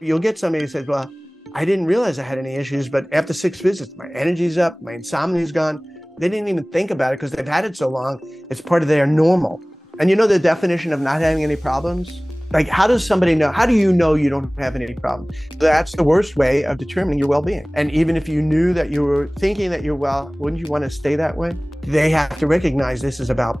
You'll get somebody who says, Well, I didn't realize I had any issues, but after six visits, my energy's up, my insomnia's gone. They didn't even think about it because they've had it so long. It's part of their normal. And you know the definition of not having any problems? Like, how does somebody know? How do you know you don't have any problems? That's the worst way of determining your well being. And even if you knew that you were thinking that you're well, wouldn't you want to stay that way? They have to recognize this is about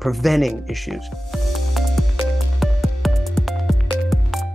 preventing issues.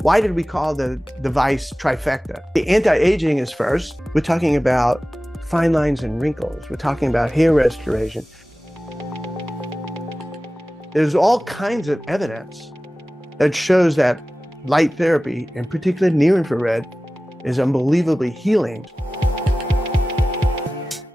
Why did we call the device trifecta? The anti aging is first. We're talking about fine lines and wrinkles, we're talking about hair restoration. There's all kinds of evidence that shows that light therapy, in particular near infrared, is unbelievably healing.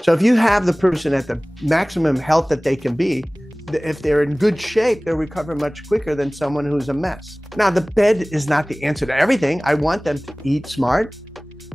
So if you have the person at the maximum health that they can be, if they're in good shape, they'll recover much quicker than someone who's a mess. Now, the bed is not the answer to everything. I want them to eat smart.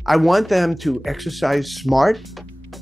I want them to exercise smart.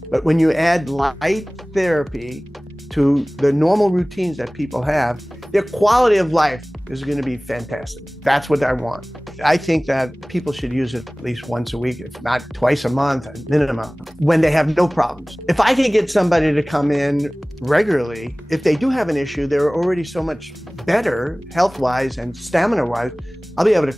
But when you add light therapy to the normal routines that people have, their quality of life is going to be fantastic. That's what I want. I think that people should use it at least once a week, if not twice a month, minimum, when they have no problems. If I can get somebody to come in regularly, if they do have an issue, they're already so much better health wise and stamina wise, I'll be able to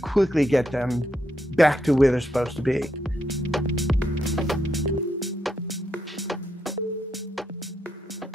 quickly get them back to where they're supposed to be.